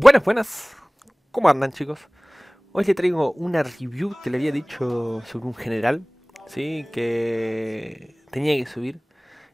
Buenas, buenas. ¿Cómo andan, chicos? Hoy les traigo una review que le había dicho sobre un general, ¿sí? Que tenía que subir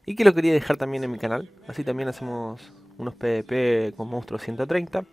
y que lo quería dejar también en mi canal. Así también hacemos unos PvP con monstruos 130,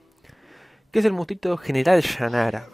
que es el monstruito General Yanara.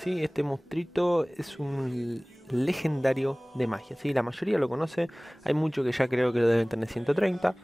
¿sí? Este monstruito es un legendario de magia, ¿sí? La mayoría lo conoce, hay muchos que ya creo que lo deben tener 130.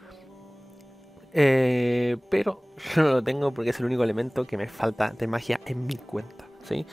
Eh, pero yo no lo tengo porque es el único elemento que me falta de magia en mi cuenta. ¿sí?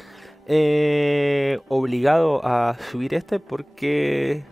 Eh, obligado a subir este porque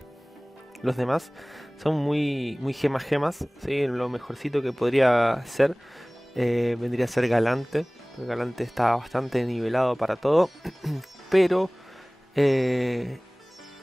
los demás son muy, muy gemas gemas. ¿sí? Lo mejorcito que podría ser eh, vendría a ser Galante. Galante está bastante nivelado para todo. pero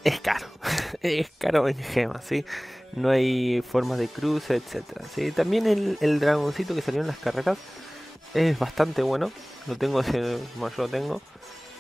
es caro. es caro en gemas. ¿sí? no hay formas de cruce, etcétera. ¿sí? También el, dragoncito que salió en las carreras es bastante bueno, lo tengo, como yo lo tengo,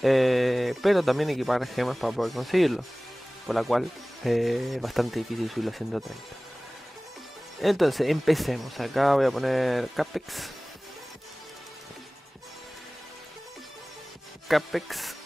eh, pero también hay que pagar gemas para poder conseguirlo, por la cual eh, es bastante difícil subirlo a 130. Entonces, empecemos. Acá voy a poner Capex. Capex.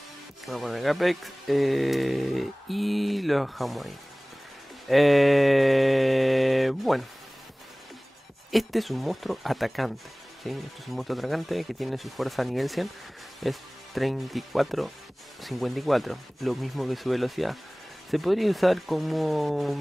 Voy a poner Capex. Eh, y lo dejamos ahí. Eh, bueno, este es un monstruo atacante. ¿sí? Este es un monstruo atacante que tiene su fuerza a nivel 100. Es 34, 54. Lo mismo que su velocidad. Se podría usar como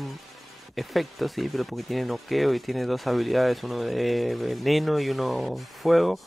efecto, sí, pero porque tiene noqueo y tiene dos habilidades, uno de veneno y uno fuego.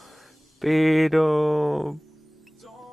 Pero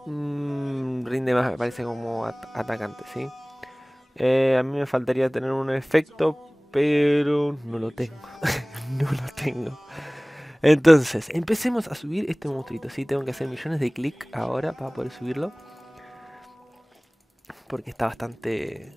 mmm, rinde más, me parece como atacante, sí. Eh, a mí me faltaría tener un efecto, pero no lo tengo. no lo tengo. Entonces, empecemos a subir este monstruito. Sí, tengo que hacer millones de clics ahora para poder subirlo. Porque está bastante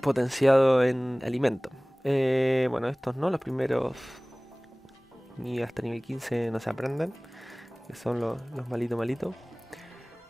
potenciado en alimento. Eh, bueno, estos no, los primeros ni hasta nivel 15 no se aprenden. Que son los, los malitos malitos.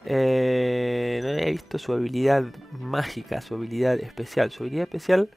Eh, no he visto su habilidad mágica, su habilidad especial. Su habilidad especial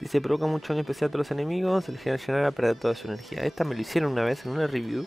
dice provoca mucho daño especial a todos los enemigos, el general llenar para toda su energía. Esta me lo hicieron una vez en una review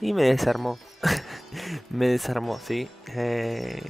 y me desarmó. me desarmó, sí. Eh,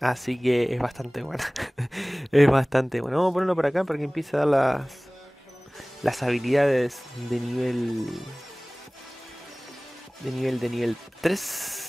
así que es bastante buena. es bastante bueno. Vamos a ponerlo por acá para que empiece a dar las, las habilidades de nivel... De nivel de nivel 3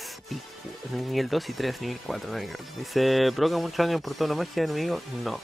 nivel 2 y 3, nivel 4. Dice, provoca mucho daño por toda la magia de enemigo. No.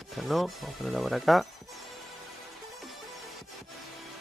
Esta no. Vamos a ponerla por acá.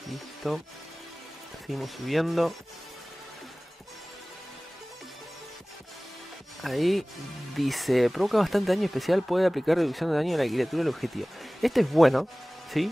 Listo. Seguimos subiendo. Ahí dice, provoca bastante daño especial, puede aplicar reducción de daño a la criatura del objetivo. Este es bueno, ¿sí?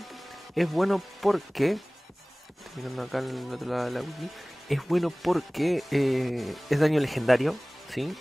Es bueno porque... Estoy mirando acá en el otro lado de la wiki es bueno porque eh, es daño legendario, ¿sí?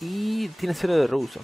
Y tiene cero de reuso.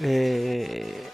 Eh,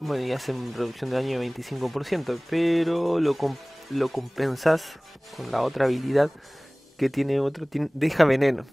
bueno, y hacen reducción de daño de 25%, pero lo, lo compensas con la otra habilidad que tiene otro, deja veneno.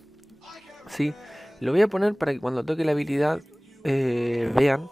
¿sí? Lo voy a poner para que cuando toque la habilidad eh, vean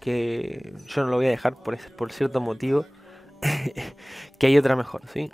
que yo no lo voy a dejar por, por cierto motivo, que hay otra mejor, ¿sí?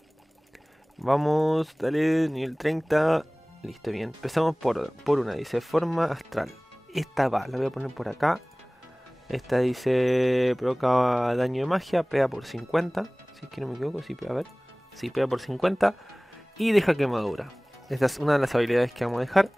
Vamos, dale, nivel 30. Listo, bien. Empezamos por, por una. Dice forma astral. Esta va, la voy a poner por acá. Esta dice provoca daño de magia, pega por 50. Si es que no me equivoco, pega, a ver. Sí, pega por 50. Y deja quemadura. Esta es una de las habilidades que vamos a dejar.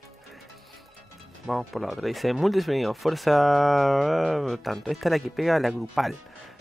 Vamos por la otra. Dice multispremido, fuerza. Tanto. Esta es la que pega la grupal.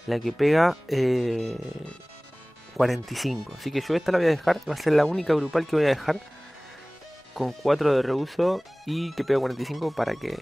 La que pega. Eh, 45. Así que yo esta la voy a dejar. Va a ser la única grupal que voy a dejar. Con 4 de reuso y que pega 45 para que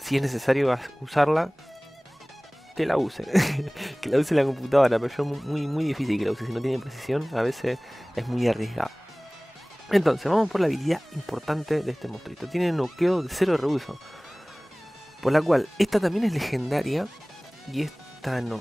si es necesario usarla, que la use. que la use la computadora, pero yo muy, muy difícil que la use. Si no tiene precisión, a veces es muy arriesgado. Entonces, vamos por la habilidad importante de este monstruito. Tiene noqueo de 0 de reuso. Por la cual, esta también es legendaria y esta no.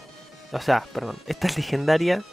O sea, perdón, esta es legendaria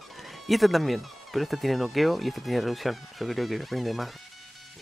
y esta también, pero esta tiene noqueo y esta tiene reducción. Yo creo que rinde más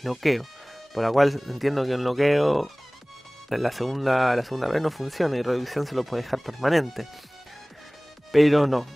noqueo. Por la cual entiendo que el noqueo la segunda, la segunda vez no funciona y reducción se lo puede dejar permanente. Pero no,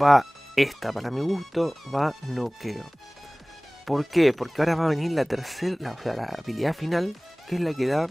va esta para mi gusto, va noqueo. ¿Por qué? Porque ahora va a venir la tercera, o sea, la habilidad final, que es la que da,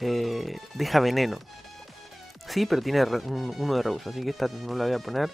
eh, deja veneno. Sí, pero tiene uno de reuso, así que esta no la voy a poner.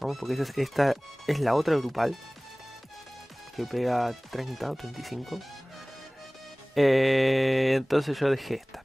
Vamos, porque esta es la otra grupal, que pega 30 o 35. Eh, entonces yo dejé esta.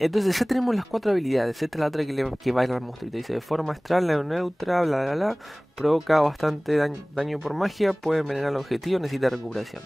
Entonces ya tenemos las cuatro habilidades. Esta es la otra que, le, que va al monstruito. Dice de forma astral, neutra, bla bla bla. Provoca bastante daño, por magia. Puede envenenar al objetivo. Necesita recuperación.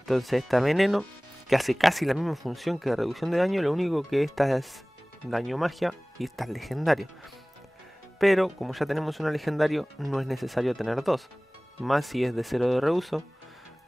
Entonces esta veneno. Que hace casi la misma función que de reducción de daño. Lo único que esta es daño magia. Y esta es legendario. Pero como ya tenemos una legendario. No es necesario tener dos. Más si es de cero de reuso.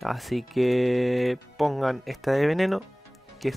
Así que pongan esta de veneno. Que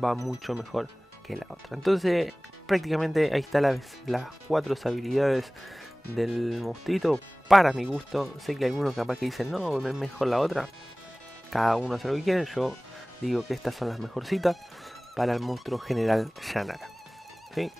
va mucho mejor la otra. Entonces, prácticamente ahí está las cuatro habilidades del monstruito. Para mi gusto, sé que algunos capaz que dicen, no, es mejor la otra. Cada uno hace lo que quiere. Yo digo que estas son las mejorcitas para el monstruo general Yanara. ¿Sí?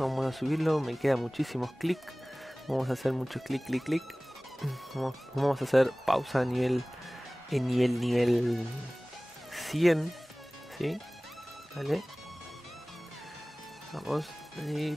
Vamos a subirlo, me queda muchísimos clic. Vamos a hacer muchos clic, clic, clic. Vamos, a hacer pausa a nivel, en nivel, nivel 100. ¿Sí? Vale. Vamos. Y...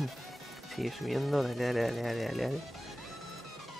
Sigue subiendo. Dale, dale, dale, dale, dale.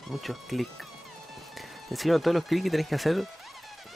Muchos clics. Encima todos los clics que tenés que hacer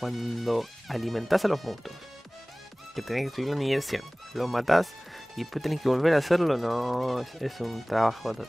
cuando alimentás a los monstruos. Que tenés que subirlo a nivel 100. Los matás y después tenés que volver a hacerlo. No, es, un trabajo total.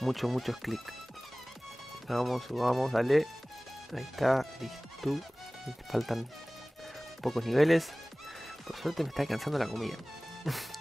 Muchos, muchos clics. Vamos, subamos, dale. Ahí está, listo. Faltan pocos niveles. Por suerte me está alcanzando la comida.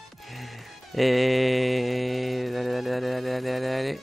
eh, dale, dale, dale, dale, dale, dale, dale.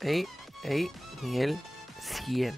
Ahí, ahí, nivel 100.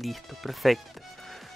Listo, perfecto.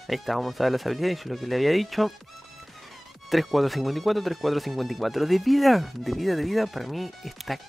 Ahí está, vamos a ver las habilidades, yo lo que le había dicho. 3454, 3454. De vida, de vida, de vida, para mí está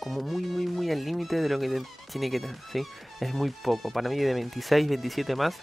como muy, muy, muy al límite de lo que tiene que tener, ¿sí? Es muy poco. Para mí de 26, 27 más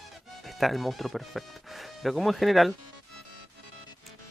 está el monstruo perfecto. Pero como en general,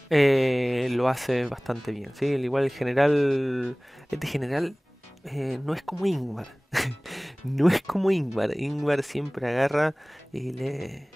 eh, lo hace bastante bien. ¿sí? Igual el general, este general eh, no es como Ingvar. no es como Ingvar. Ingvar siempre agarra y le,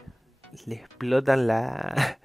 le explotan la,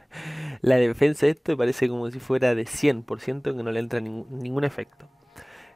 la defensa. Esto parece como si fuera de 100% que no le entra ningún efecto.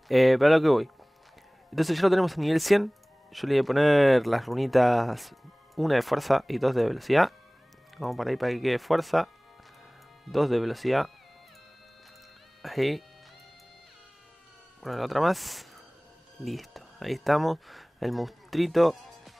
Eh, pero a lo que voy. Entonces ya lo tenemos a nivel 100. Yo le voy a poner las runitas, una de fuerza y dos de velocidad. Vamos para ahí para que quede fuerza 2 de velocidad. Ahí. La otra más. Listo. Ahí estamos. El monstruito.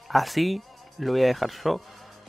Así lo voy a dejar yo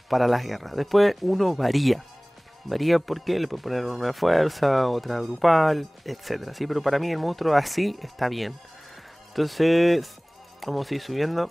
para las guerras. Después uno varía. Varía porque le puedo poner una fuerza, otra grupal, etcétera. ¿sí? Pero para mí el monstruo así está bien. Entonces, vamos a ir subiendo.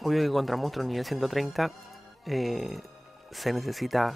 Obvio que contra monstruo nivel 130 eh, se necesita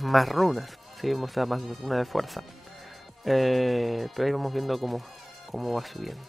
más runas. ¿sí? Vamos a más una de fuerza. Eh, pero ahí vamos viendo cómo, cómo va subiendo.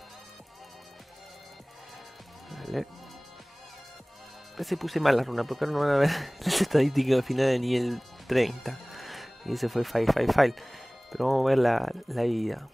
Vale. se puse mal la runa, porque ahora no van a ver las estadísticas final de nivel 30. Y ese fue File, File, File. Pero vamos a ver la, la ida.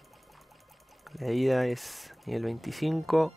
La ida es nivel 25.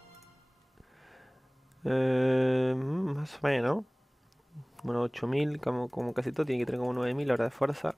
Eh, más o menos. Bueno, 8000, como, como casi todo, tiene que tener como 9000 ahora de fuerza.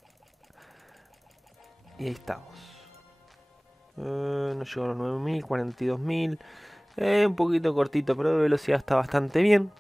Y ahí estamos. Eh, no llegó a los 9000, 42000. Eh, un poquito cortito, pero de velocidad está bastante bien.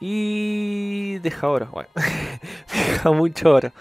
Y deja oro, bueno, mucho oro.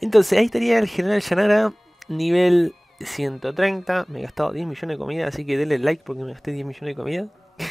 Entonces ahí estaría el general Yanara, nivel 130. Me he gastado 10 millones de comida, así que denle like porque me gasté 10 millones de comida.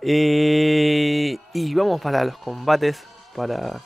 Eh, y vamos para los combates para,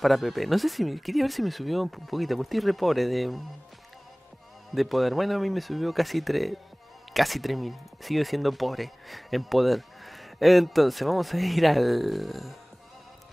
para PP. No sé si me, quería ver si me subió un poquito, porque estoy re pobre de, de poder. Bueno, a mí me subió casi 3 casi 3000. Sigo siendo pobre en poder. Entonces, vamos a ir al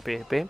PP.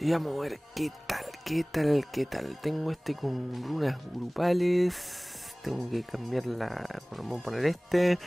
Y vamos a ver qué tal, qué tal, qué tal. Tengo este con runas grupales. Tengo que cambiar la. Bueno, vamos a poner este.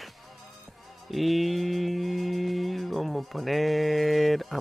Y vamos a poner a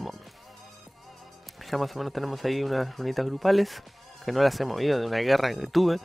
Ya más o menos tenemos ahí unas runitas grupales. Que no las he movido de una guerra que tuve.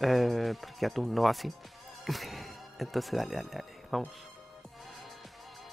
Eh, porque Atum no va así. Entonces dale, dale, dale. Vamos.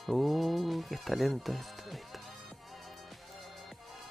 Uh, que está lento esto.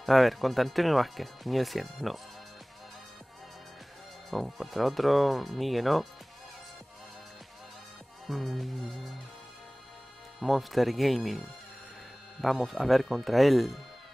A ver, contra Antonio Vázquez, nivel 100, no. Vamos contra otro, Miguel no. Mm. Monster Gaming. Vamos a ver contra él.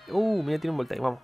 Uh, mira, tiene un voltaje, vamos.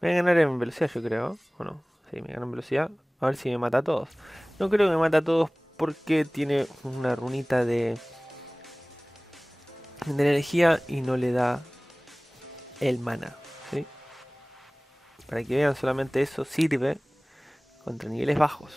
Me voy a ganar en velocidad, yo creo. ¿O no? Sí, me gano en velocidad. A ver si me mata a todos. No creo que me mata a todos porque tiene una runita de, de energía y no le da el mana. ¿sí? Para que vean, solamente eso sirve contra niveles bajos.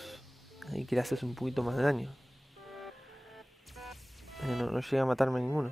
Ahí que le haces un poquito más de daño. No, llega a matarme ninguno.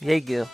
Y ahí quedó.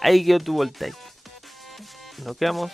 Ahí quedó tu voltaic. quedamos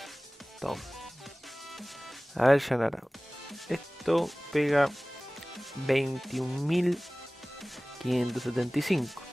Toma. A ver, Yanara. Esto pega 21.575.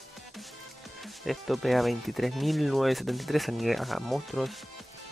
Esto pega 23.973 a, a monstruos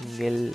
nivel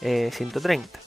130. Eh,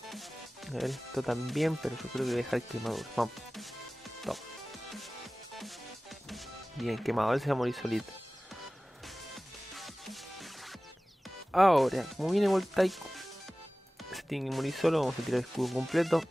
a ver, esto también, pero yo creo que voy a dejar quemadura. Vamos. Toma. Bien, quemador se va a morir solito. Ahora, como viene voltaico, se tiene que morir solo. Vamos a tirar el escudo completo.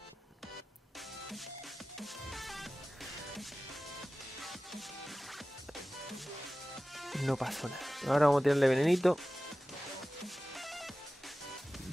No pasó nada. Ahora vamos a tirarle venenito.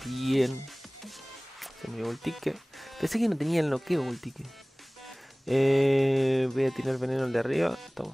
Bien. Se me llevó. Pensé que no tenía el noqueo el. Eh, voy a tirar veneno al de arriba. Toma.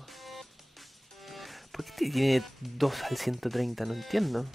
¿Por qué tiene 2 al 130? No entiendo.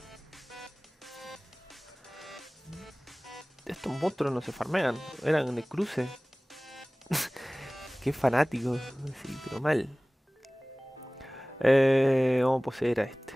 estos monstruos no se farmean, eran de cruce. Qué fanático, sí, pero mal. Eh, vamos a poseer a este.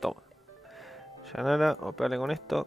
Toma. Yanara, vamos a pegarle con esto.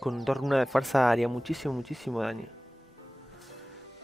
Con dos runas de fuerza haría muchísimo, muchísimo daño.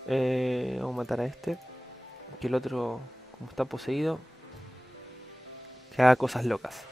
Eh, vamos a matar a este. Que el otro, como está poseído, que haga cosas locas.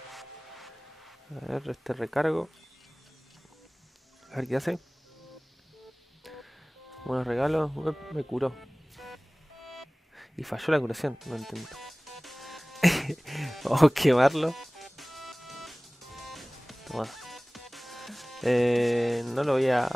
A ver, este recargo. A ver qué hace. Buenos regalos. Me curó. Y falló la curación. No entiendo. Vamos a quemarlo. Toma. Eh, no lo voy a...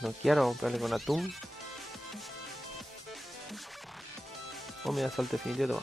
No quiero, vamos a pegarle con atún. Oh, mira, salto definitivo, toma.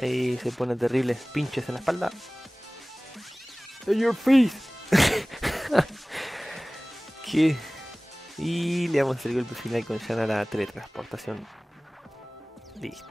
Ahí se pone terribles pinches en la espalda. In your face. ¿Qué? Y le damos el golpe final con ya la teletransportación. Listo.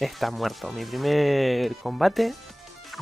Está muerto. Mi primer combate.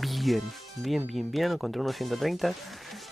Bien, bien, bien, bien. Contra unos 130.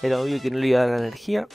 Era obvio que no le iba a dar la energía.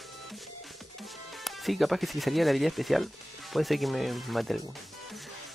Sí, capaz que si salía la habilidad especial, puede ser que me mate alguno.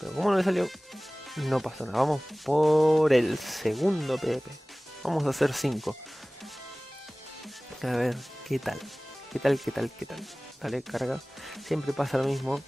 Pero como no le salió, no pasa nada. Vamos por el segundo PvP. Vamos a hacer 5. A ver, ¿qué tal? ¿Qué tal? ¿Qué tal? ¿Qué tal? Dale, carga. Siempre pasa lo mismo.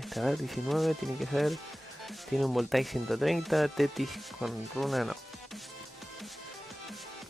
Este, a ver, 19 tiene que ser. Tiene un voltaje 130. Tetis con runa, no.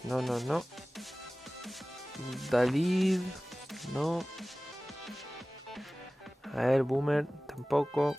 No, no, no. Dalid, no. A ver, Boomer, tampoco.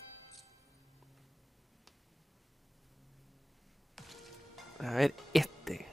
A ver, este.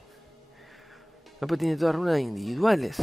Después tiene todas runas individuales.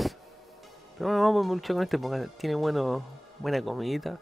Pero vamos luchar con este porque tiene bueno, buena comidita.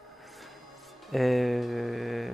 Eh...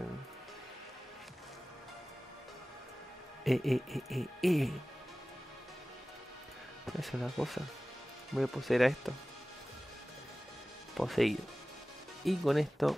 Eh, eh, eh. Es una cosa. Voy a poseer a esto. Poseído. Y con esto,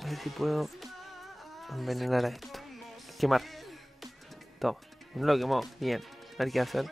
a ver si puedo envenenar a esto. Quemar. Toma. No lo quemó. Bien. A ver qué hacer.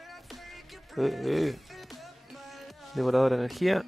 Devorador de energía.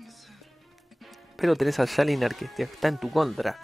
Pero tenés a Shalinar que está en tu contra.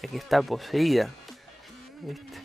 Que está poseída. ¿Viste?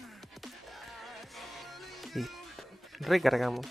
Listo. Recargamos.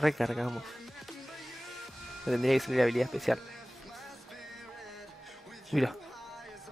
Recargamos. tendría que salir la habilidad especial. Mira.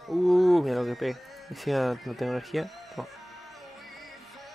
Uh, mira lo que pega. Decía no tengo energía.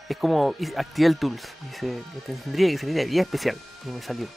Es como activé el tools. Dice tendría que salir de vida especial. Y me salió.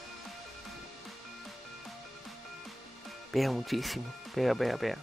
Pega muchísimo. Pega, pega, pega.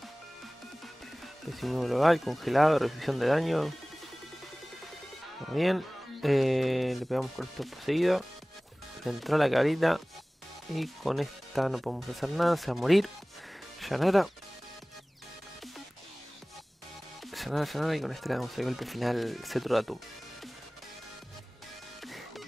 Pesimismo global, congelado, restricción de daño. Muy bien. Eh, le pegamos con esto poseído. Le entró la carita. Y con esta no podemos hacer nada. Se va a morir. Yanara. Yanara, Yanara. Y con este le damos el golpe final. Cetro de Atum.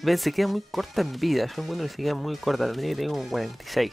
Ven, se queda muy corta en vida. Yo encuentro que se queda muy corta. Tendría que tener un 46.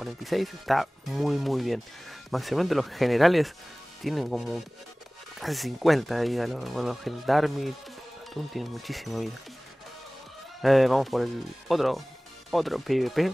46 está muy muy bien. Máximamente los generales tienen como casi 50 de vida. Los, bueno, los Gendarmi tienen muchísima vida. Eh, vamos por el otro otro PvP.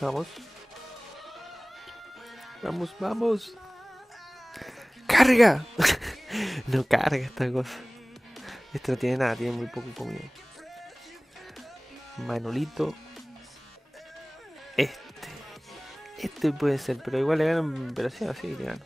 Vamos. Vamos, vamos. ¡Carga! no carga esta cosa. Esto no tiene nada, tiene muy poco comida. Manolito. Este. Este puede ser, pero igual le ganan operación, así le ganan.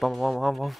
Vamos, vamos, vamos, vamos.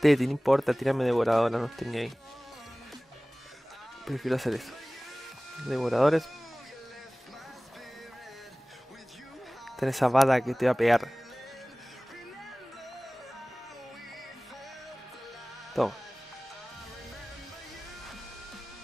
Tete, no importa, tirame devoradora, no ni ahí. Prefiero hacer eso. Devoradores. Ten esa bada que te va a pegar. Toma.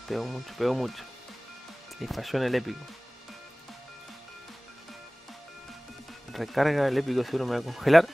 Pegó mucho, pegó mucho. Y falló en el épico. Recarga el épico seguro me va a congelar.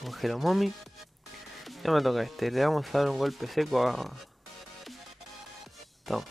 Congelo mommy. Ya me toca este. Le vamos a dar un golpe seco a... Toma.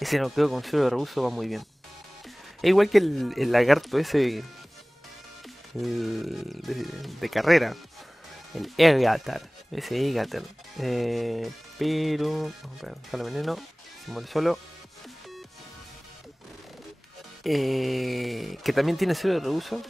Ese no quedó con cero de reuso va muy bien. Es igual que el, lagarto ese de, carrera. El Ergatar. Ese Ergatar. Eh, pero... Vamos a veneno. Se muere solo. Eh, que también tiene cero de reuso.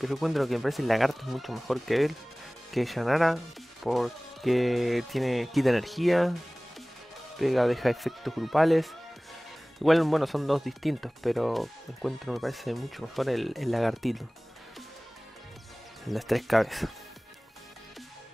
Pero encuentro que me parece el lagarto es mucho mejor que él. Que Yanara. Porque tiene quita energía. Pega, deja efectos grupales. Igual, bueno, son dos distintos, pero encuentro, me parece mucho mejor el, lagartito. las tres cabezas.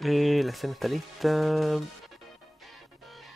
Eh, la escena está lista.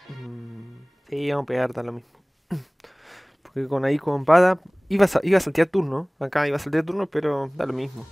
Mm, sí, vamos a pegar, da lo mismo. Porque con ahí con Pada iba a, iba saltear turno. Acá iba a saltear turno, pero da lo mismo.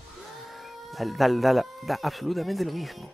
Da, da, da, da absolutamente lo mismo.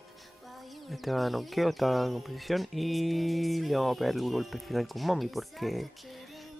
Este va a noqueo, está en posición y le vamos a pegar el golpe final con Mommy porque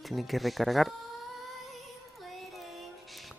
tiene que recargar.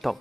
Toma.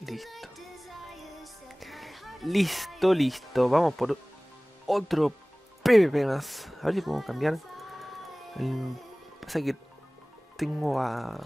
Listo. Listo, listo. Vamos por otro PvP más. A ver si podemos cambiar. pasa que tengo a, a,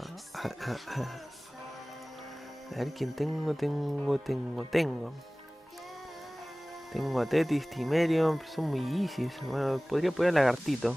ver quién tengo, tengo, tengo, tengo. Tengo a Tetis, Timerion, son muy easy. Bueno, podría poner lagartito.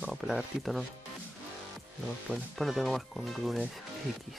No, pero lagartito no. No, pues después no tengo más con runes X.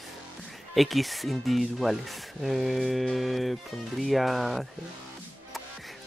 X individuales. Eh, pondría.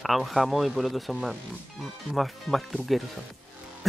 Ah, jamón y por otro son más, más, más truqueros. Son.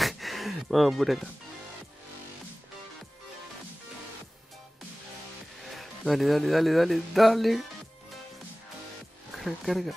Vamos por acá. Dale, dale, dale, dale, dale. Carga, carga.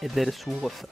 Edersuosa.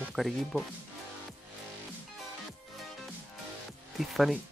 Buscar equipo. Tiffany.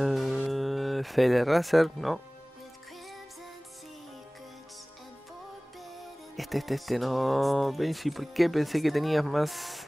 Uh, Racer, no. Este, este, este, no. Benji, ¿por qué pensé que tenías más?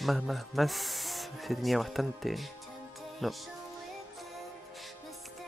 Más, más, más. Se tenía bastante. No.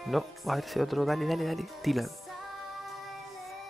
No, a ver si otro. Dale, dale, dale. Tila.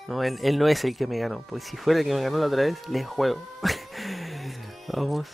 No, él, no es el que me ganó. Porque si fuera el que me ganó la otra vez, le juego. Vamos.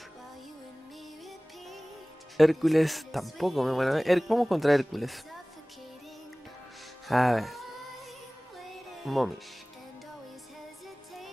Hércules tampoco me ver. Vamos contra Hércules. A ver. Mommy.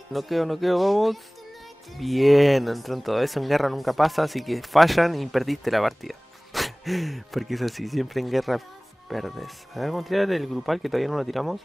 No quedo, no quedo, vamos. Bien, entró en todo eso. En guerra nunca pasa, así que fallan y perdiste la partida. Porque es así, siempre en guerra perdes. A ver, vamos a tirar el grupal que todavía no lo tiramos.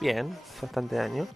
Bien, bastante daño.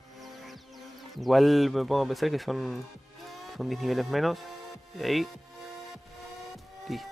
Igual me pongo a pensar que son, son 10 niveles menos. Y ahí. Listo.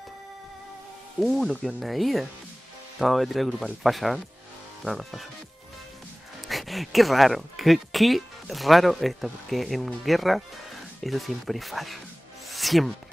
Uh, no quedó nada vida. No, voy a tirar el grupal. Falla, ¿eh? No, no falla. qué raro. Qué, qué raro esto. Porque en guerra eso siempre falla. Siempre.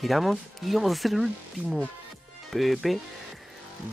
Giramos y vamos a hacer el último PvP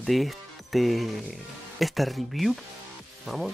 de este esta review. Vamos.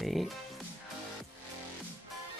Ahí.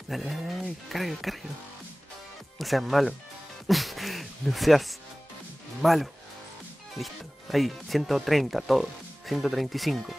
Dale, dale, dale, carga, carga. No seas malo. no seas malo. Listo. Ahí, 130, todo. 135.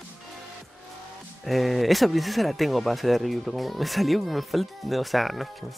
Eh, esa princesa la tengo para hacer el review, pero como me salió, me falta. O sea, no es que me.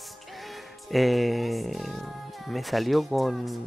Eh, me salió con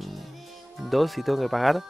dos y tengo que pagar.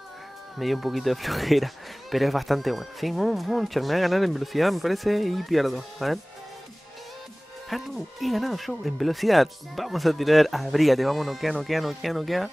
Me dio un poquito de flojera, pero es bastante bueno. Sí, mucho. Me va a ganar en velocidad, me parece, y pierdo. A ver. No, he ganado yo en velocidad. Vamos a tirar, abrígate, vamos, noquea, noquea, noquea, noquea.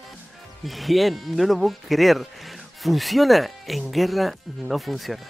Bien, no lo puedo creer. ¿Funciona en guerra? No funciona.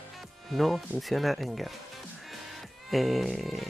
No funciona en guerra. Eh,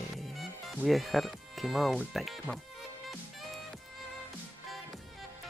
voy a dejar quemado voltaic. Vamos.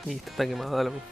Listo, está quemado, da lo mismo.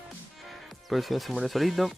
Próximo se muere solito.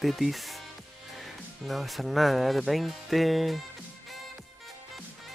Tetis. No va a hacer nada. A ver, 20.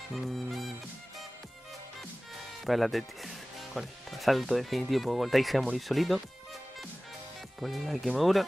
Mm. Para la Tetis. Con esto. Asalto definitivo porque Voltaic se va a morir solito. Por la quemadura.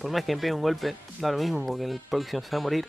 Por más que me pegue un golpe, da lo mismo porque el próximo se va a morir.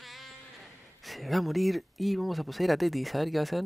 Se va a morir y vamos a poseer a Tetis. A ver qué hacer.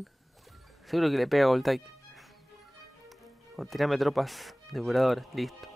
Seguro que le pega a Voltaic. O tirame tropas depuradoras. Listo.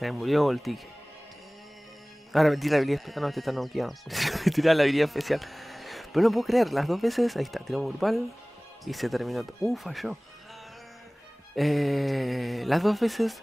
Se murió Voltic. Ahora me tira la habilidad especial. Ah, no, este está noqueado. me tira la habilidad especial. Pero no puedo creer, las dos veces. Ahí está, tiramos grupal. Y se terminó. Uh, falló. Eh, las dos veces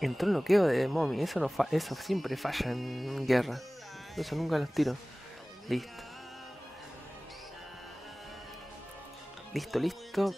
entró el bloqueo de Mommy. Eso, no eso siempre falla en guerra. Eso nunca los tiro. Listo. Listo, listo.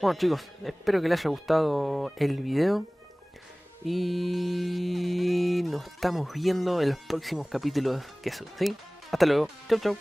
Bueno chicos, espero que les haya gustado el video. Y nos estamos viendo en los próximos capítulos que subo, ¿sí? Hasta luego. Chau, chau.